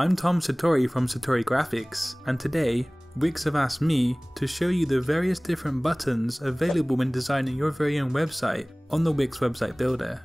I'm Tom Satori from Satori Graphics, and today Wix have asked me to show you the various different buttons available when designing your very own website on the Wix website builder.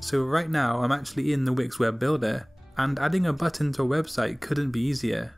So right now I'm actually in the Wix web builder and adding a button to a website couldn't be easier.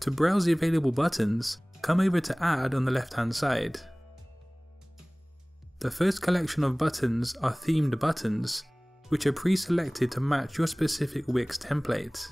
To browse the available buttons, come over to add on the left hand side. The first collection of buttons are themed buttons, which are pre-selected to match your specific Wix template.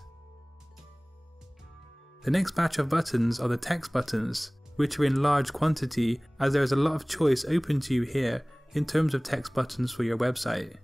The next batch of buttons are the text buttons, which are in large quantity as there is a lot of choice open to you here in terms of text buttons for your website.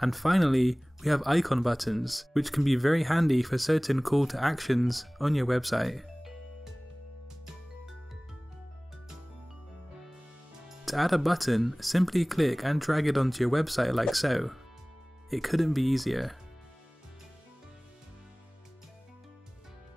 And finally, we have icon buttons, which can be very handy for certain call to actions on your website. To add a button, simply click and drag it onto your website like so. It couldn't be easier.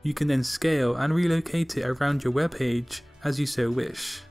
You can then scale and relocate it around your web page as you so wish.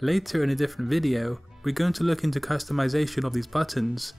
Later in a different video, we're going to look into customization of these buttons,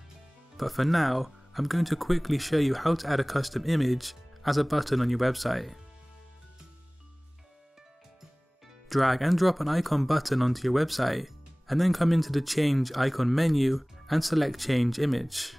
but for now, I'm going to quickly show you how to add a custom image as a button on your website. Drag and drop an icon button onto your website, and then come into the change icon menu and select change image.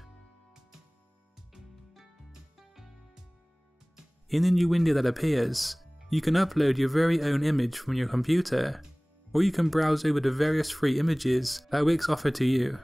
In the new window that appears, you can upload your very own image from your computer, or you can browse over the various free images that Wix offer to you.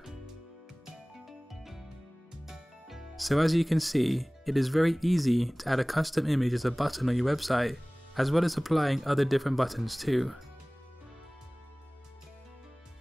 So as you can see, it is very easy to add a custom image as a button on your website as well as applying other different buttons too.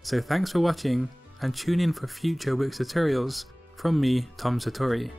So thanks for watching and tune in for future Wix tutorials from me, Tom Satori.